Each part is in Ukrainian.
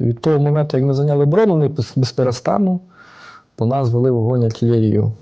Від того моменту, як ми зайняли оборону, вони без- без перестану по нас вели вогонь артилерію.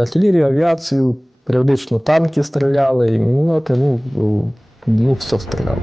Артилерію, авіацію, періодично танки стріляли, і міномети, ну, ну все стріляло.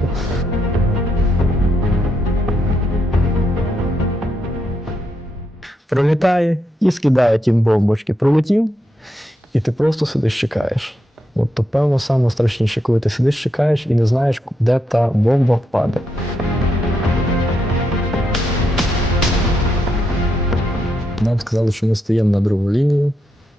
Пролітає і скидає ті бомбочки. Пролетів, і ти просто сидиш чекаєш. От то, певно, саме страшніше, коли ти сидиш, чекаєш і не знаєш, де та бомба впаде. Нам сказали, що ми стоїмо на другу лінію.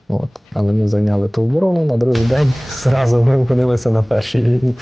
От. Але ми зайняли ту оборону, на другий день зразу ми опинилися на першій лінії.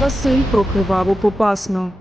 Василь про криваву попасну.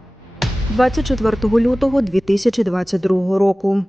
24 лютого 2022 року.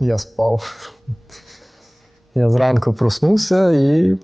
Я спав. Я зранку проснувся і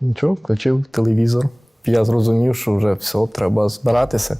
нічого, включив телевізор. Я зрозумів, що вже все, треба збиратися.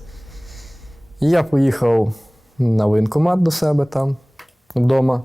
І я поїхав на воєнкомат до себе там вдома.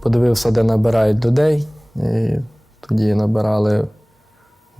Подивився, де набирають людей. І тоді набирали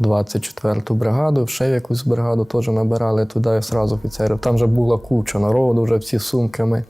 24-ту бригаду, ще якусь бригаду теж набирали туди одразу офіцерів. Там вже була куча народу, вже всі сумками.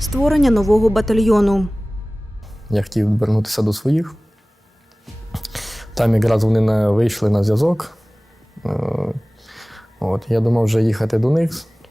Створення нового батальйону. Я хотів вернутися до своїх. Там якраз вони на, вийшли на зв'язок. Е, От, я думав вже їхати до них,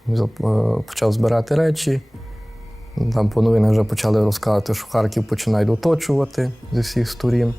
е, почав збирати речі. Там по новинах вже почали розказувати, що Харків починають оточувати зі всіх сторін.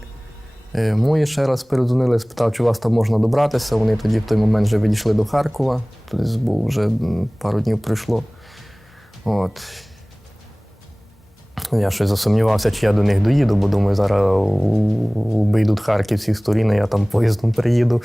Е, Мої ще раз передзвонили, спитав, чи вас там можна добратися. Вони тоді в той момент вже відійшли до Харкова. Тобто був вже пару днів пройшло. От. Я щось засумнівався, чи я до них доїду, бо думаю, зараз обійдуть Харків всі сторін, я там поїздом приїду.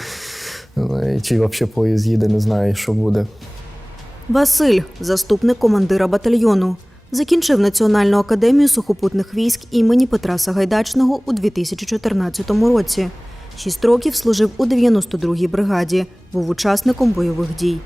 Е, Чи взагалі поїзд їде, не знаю, що буде. Василь, заступник командира батальйону. Закінчив Національну академію сухопутних військ імені Петра Сагайдачного у 2014 році. Шість років служив у 92-й бригаді, був учасником бойових дій.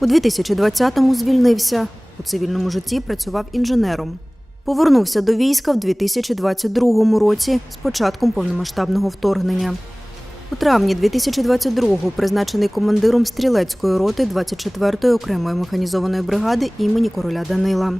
У 2020-му звільнився. У цивільному житті працював інженером. Повернувся до війська в 2022 році з початком повномасштабного вторгнення. У травні 2022-го призначений командиром стрілецької роти 24-ї окремої механізованої бригади імені короля Данила.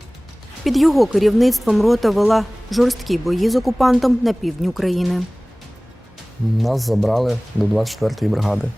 Під його керівництвом рота вела жорсткі бої з окупантом на півдні України. Нас забрали до 24-ї бригади.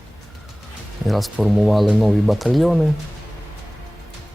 Якраз формували нові батальйони.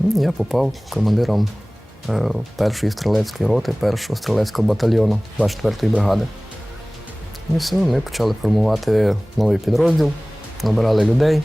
Ну, Я попав командиром першої стрілецької роти, першого стрілецького батальйону 24-ї бригади. І все, ми почали формувати новий підрозділ, набирали людей,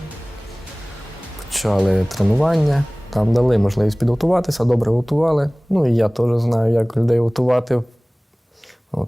почали тренування. Там дали можливість підготуватися, добре готували. Ну і я теж знаю, як людей готувати.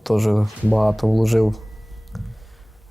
Теж багато вложив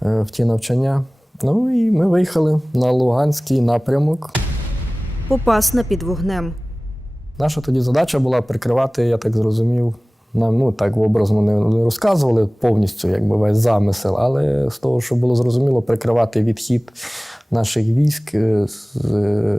е, в ті навчання. Ну і ми виїхали на Луганський напрямок. Попасна під вогнем. Наша тоді задача була прикривати, я так зрозумів, нам ну так образно не розказували повністю, якби весь замисел, але з того, що було зрозуміло, прикривати відхід наших військ е, з, е,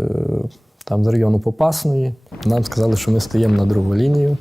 там, з району Попасної. Нам сказали, що ми стоїмо на другу лінію.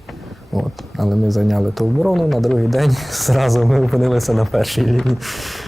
От. Але ми зайняли ту оборону на другий день. Зразу ми опинилися на першій лінії.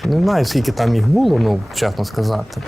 Не знаю, скільки там їх було, ну, чесно сказати.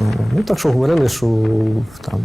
Ну, Ну, так що говорили, що там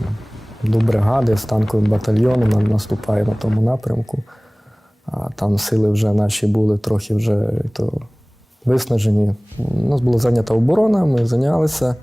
до бригади з танковим батальйоном на- наступає на тому напрямку. А там сили вже наші були трохи вже то, виснажені. У нас була зайнята оборона, ми зайнялися,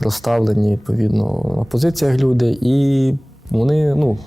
розставлені відповідно на позиціях люди. І вони, ну,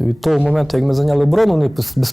від того моменту, як ми зайняли оборону, вони без- без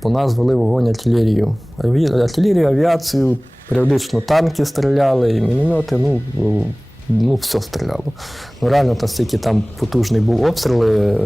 по нас вели вогонь артилерію. Артилерію, авіацію, періодично танки стріляли, і міномети, ну, ну все стріляло. Ну, реально, настільки там потужний був обстріл е,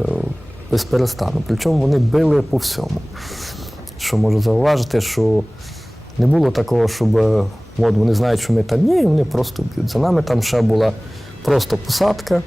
без перестану. Причому вони били по всьому. Що можу зауважити, що не було такого, щоб е, от вони знають, що ми там ні, і вони просто б'ють. За нами там ще була просто посадка,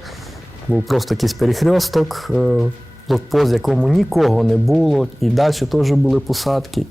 був просто якийсь перехресток, е, блокпост, якому нікого не було, і далі теж були посадки.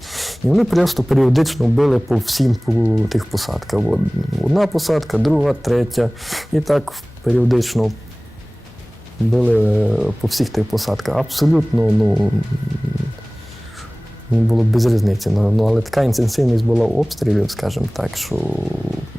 І вони просто періодично били по всім по тих посадках. Одна посадка, друга, третя. І так періодично били е, по всіх тих посадках. Абсолютно, ну. Було без різниці. Ну, ну, але така інтенсивність була обстрілів, скажімо так, що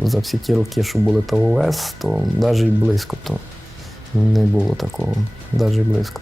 за всі ті роки, що були ТВС, то навіть близько то не було такого. Навіть близько.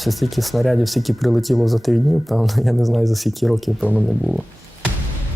Ще стільки снарядів, скільки прилетіло за тих днів, певно, я не знаю, за скільки років, певно, не було.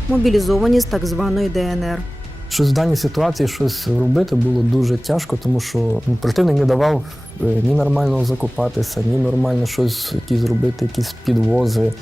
Мобілізовані з так званої ДНР. Щось в даній ситуації щось робити було дуже тяжко, тому що ну, противник не давав е, ні нормально закопатися, ні нормально щось якісь зробити, якісь підвози.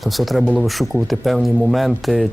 То все треба було вишукувати певні моменти,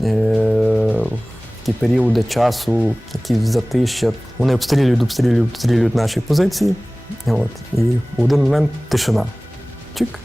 е, такі періоди часу, якісь затища. Вони обстрілюють, обстрілюють, обстрілюють наші позиції. От. І в один момент тишина. Чик.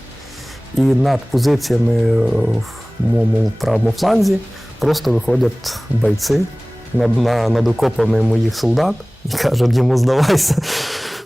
І над позиціями е, в моєму правому фланзі просто виходять бойці над, на, над окопами моїх солдат і кажуть йому здавайся.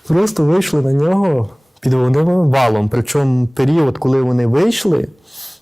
Просто вийшли на нього під вогневим валом. Причому період, коли вони вийшли,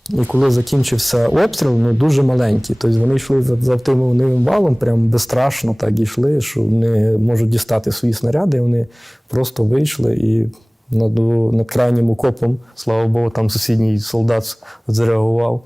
і коли закінчився обстріл, ну дуже маленький. Тобто вони йшли за, за тим вогневим валом, прям безстрашно так йшли, що вони можуть дістати свої снаряди, і вони просто вийшли і над, над крайнім окопом, слава Богу, там сусідній солдат зреагував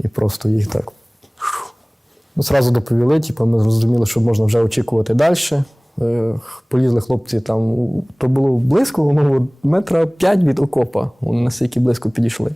і просто їх так. Ну, Зразу доповіли, типу, ми зрозуміли, що можна вже очікувати далі. Е, Полізли хлопці там, то було близько, ну, метра п'ять від окопа. Вони настільки близько підійшли.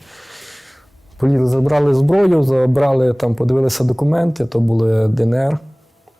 Забрали зброю, забрали там, подивилися документи, то були ДНР,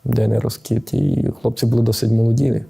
ДНРовські, ті хлопці були досить молоді.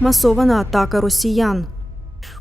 Масована атака росіян.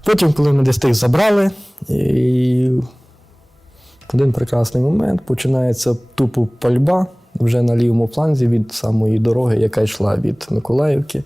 Потім, коли ми десь тих забрали, і в один прекрасний момент починається тупо пальба вже на лівому фланзі від самої дороги, яка йшла від Миколаївки.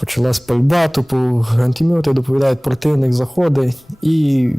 Почалась пальба, тупо гранатомети доповідають, противник заходить, і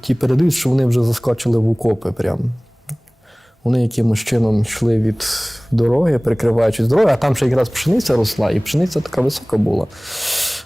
ті передають, що вони вже заскочили в окопи прямо. Вони якимось чином йшли від дороги, прикриваючись дорогою, а там ще якраз пшениця росла, і пшениця така висока була.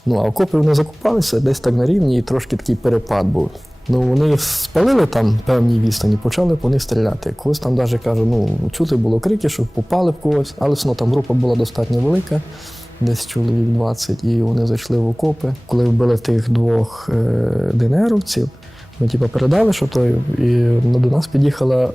Ну, а окопи вони закопалися десь так на рівні, і трошки такий перепад був. Ну, вони спалили там певній відстані, почали по них стріляти. Когось там навіть каже, ну, чути було крики, що попали в когось, але все там група була достатньо велика, десь чоловік 20, і вони зайшли в окопи. Коли вбили тих двох е, ДНРовців, ми типу, передали, що той, і ну, до нас під'їхала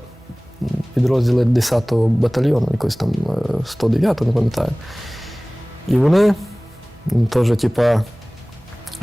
підрозділи 10-го батальйону, якось там е, 109-го, не пам'ятаю. І вони теж, типа,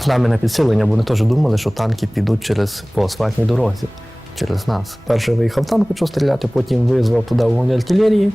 з нами на підсилення, бо вони теж думали, що танки підуть через по асфальтній дорозі, через нас. Перший виїхав танк, почав стріляти, потім визвав туди вогонь артилерії,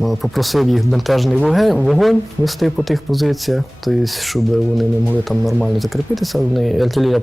е, попросив їх бентежний вогонь вести по тих позиціях, тобто, щоб вони не могли там нормально закріпитися. Вони артилерія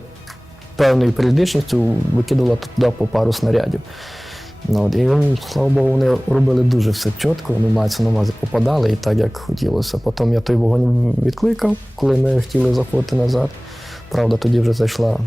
певною періодичністю викидувала туди по пару снарядів. Ну, і слава Богу, вони робили дуже все чітко, вони мається на увазі попадали і так, як хотілося. Потім я той вогонь відкликав, коли ми хотіли заходити назад. Правда, тоді вже зайшла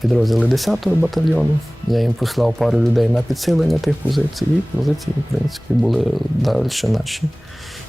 підрозділи 10-го батальйону. Я їм послав пару людей на підсилення тих позицій, і позиції, в принципі, були далі наші.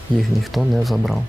Їх ніхто не забрав.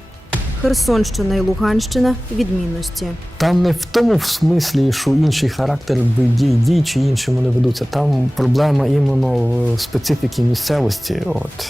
Херсонщина і Луганщина відмінності. Там не в тому в смислі, що інший характер дій, дій чи іншим вони ведуться. Там проблема іменно в специфіки місцевості. От.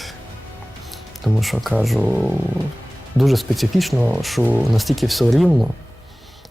Тому що кажу, дуже специфічно, що настільки все рівно,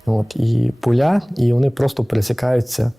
от, і поля, і вони просто пересікаються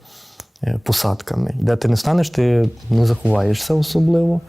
е, посадками. Де ти не станеш, ти не заховаєшся особливо.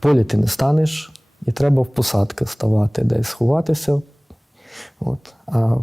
Полі ти не станеш, і треба в посадках ставати, десь сховатися. От. А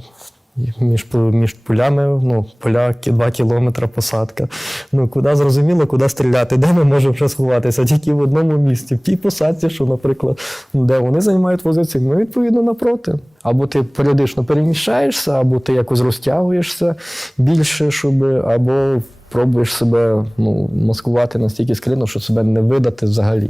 між, між полями, ну, поля два кілометри посадка. Ну, куди зрозуміло, куди стріляти, де ми можемо ще сховатися? Тільки в одному місці, в тій посадці, що, наприклад, де вони займають позицію, ми відповідно напроти. Або ти періодично переміщаєшся, або ти якось розтягуєшся більше, щоб, або пробуєш себе ну, маскувати настільки скринно, що себе не видати взагалі.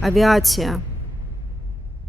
Авіація.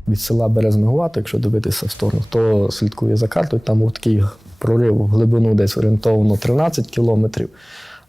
від села Березнегувато, якщо дивитися в сторону, хто слідкує за картою, там був такий прорив в глибину десь орієнтовно 13 кілометрів.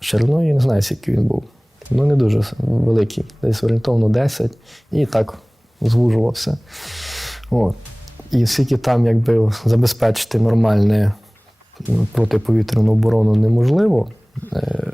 Шириною я не знаю, скільки він був. Ну, не дуже великий, десь орієнтовно 10, і так звужувався. От. І скільки там якби забезпечити нормальне протиповітряну оборону неможливо, е,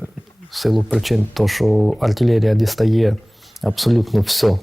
в силу причин, то, що артилерія дістає абсолютно все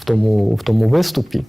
в тому, в тому виступі.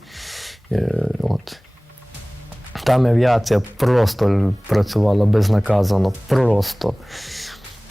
Е, от. Там авіація просто працювала безнаказано, просто.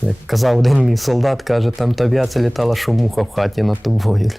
Як казав один мій солдат, каже, там та авіація літала, що муха в хаті над тобою.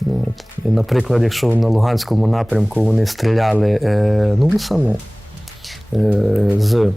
Ну, От. І, наприклад, якщо на Луганському напрямку вони стріляли е, нурсами е, з.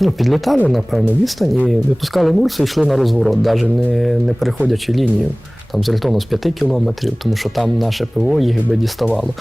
Ну, підлітали, напевно, відстань і відпускали нурси і йшли на розворот, навіть не, не переходячи лінію, там зорієнтовно з 5 кілометрів, тому що там наше ПВО їх би діставало.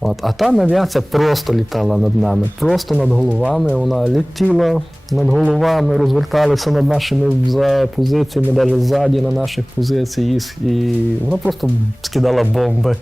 От, а там авіація просто літала над нами, просто над головами. Вона летіла над головами, розверталася над нашими за позиціями, навіть ззаді на наших позиціях, і, вона просто скидала бомби.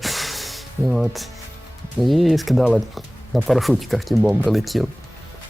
От. І скидала на парашутиках ті бомби летіли.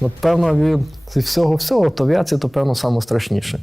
От, певно, від зі всього всього, то авіація, то певно саме страшніше.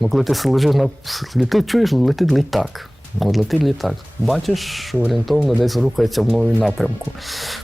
Бо коли ти лежиш на летить, чуєш, летить літак. От летить літак. Бачиш, що орієнтовно десь рухається в новому напрямку.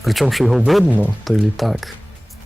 Причому, що його видно, той літак.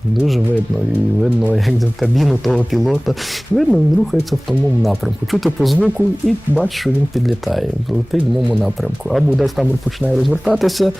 Дуже видно. І видно, як в кабіну того пілота. Видно, він рухається в тому напрямку. Чути по звуку і бачиш, що він підлітає, летить в моєму напрямку. Або десь там починає розвертатися,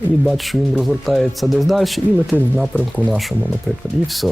і бачиш, що він розвертається десь далі і летить в напрямку нашому, наприклад. І все.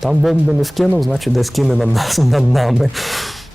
Там бомби не скинув, значить десь кине над, нас, над нами.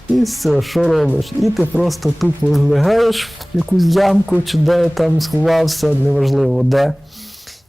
І все, що робиш? І ти просто тупо лягаєш в якусь ямку, чи де там сховався, неважливо де.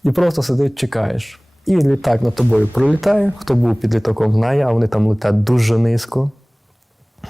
І просто сидиш, чекаєш. І літак над тобою пролітає. Хто був під літаком, знає, а вони там летять дуже низько,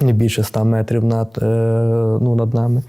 не більше 100 метрів над, е, ну, над нами.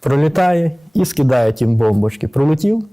Пролітає і скидає тім бомбочки. Пролетів,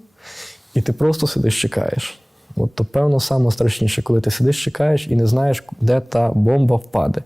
і ти просто сидиш, чекаєш. От то, певно, саме страшніше, коли ти сидиш, чекаєш і не знаєш, де та бомба впаде.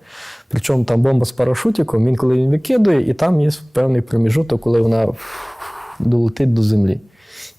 Причому там бомба з парашутиком, він коли він викидує, і там є певний проміжуток, коли вона долетить до землі.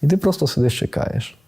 І ти просто сидиш, чекаєш,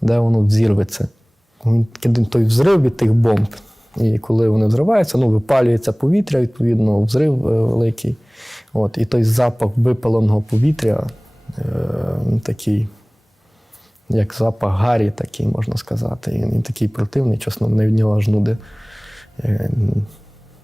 де воно взірветься. Він той взрив від тих бомб. І коли вони взриваються, ну, випалюється повітря, відповідно, взрив е, великий. От, і той запах випаленого повітря е, такий як запах гарі, такий, можна сказати. Він, він такий противний, чесно, мене від нього аж нуди. Е,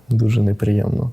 Дуже неприємно.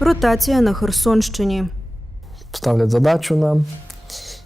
Ротація на Херсонщині. Ставлять задачу нам,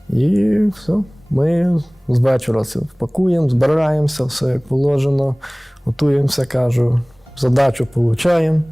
і все. Ми з вечора це пакуємо, збираємося, все як положено, готуємося, кажу, задачу получаємо.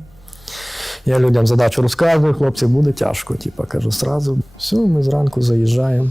Я людям задачу розказую, хлопці, буде тяжко. Типа, кажу, сразу. Все, ми зранку заїжджаємо,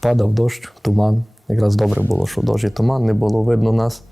падав дощ, туман. Якраз добре було, що дощ і туман, не було видно нас,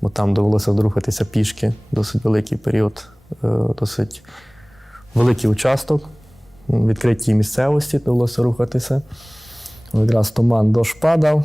бо там довелося рухатися пішки, досить великий період, е, досить великий участок, відкритій місцевості довелося рухатися. Якраз туман, дощ падав.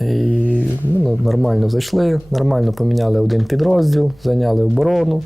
І ну, нормально зайшли, нормально поміняли один підрозділ, зайняли оборону.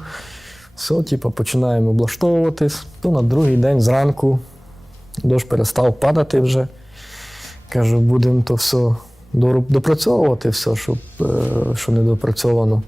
Все, типу, починаємо облаштовуватись. То на другий день зранку дощ перестав падати вже. Кажу, будемо то все допрацьовувати, все, щоб, е, що не допрацьовано.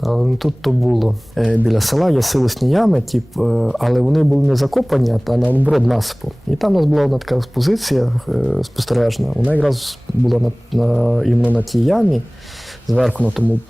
Але не тут то було. Е, Біля села є силосні ями, тип, е, але вони були не закопані, а наоборот насипом. І там у нас була одна така позиція спостережна. Вона якраз була на, на, іменно на тій ямі, зверху на тому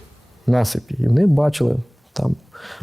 насипі. І вони бачили там.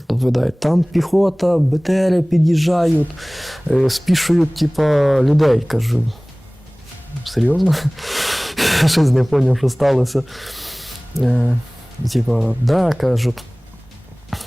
Доповідають, там піхота, БТРи під'їжджають, спішують, типа, людей. Кажу, серйозно? Щось не зрозумів, що сталося. Типа, да, кажуть.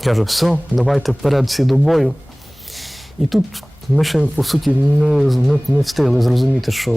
Кажу, все, давайте вперед всі до бою. І тут ми ще, по суті, не, не, не встигли зрозуміти, що,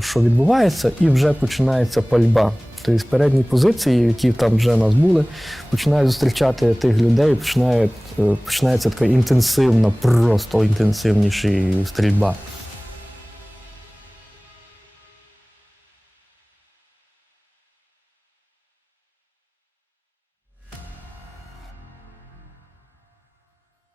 що відбувається, і вже починається пальба. Тобто з передній позиції, які там вже в нас були, починають зустрічати тих людей, починають, е, починається така інтенсивна, просто інтенсивніша стрільба.